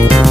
We'll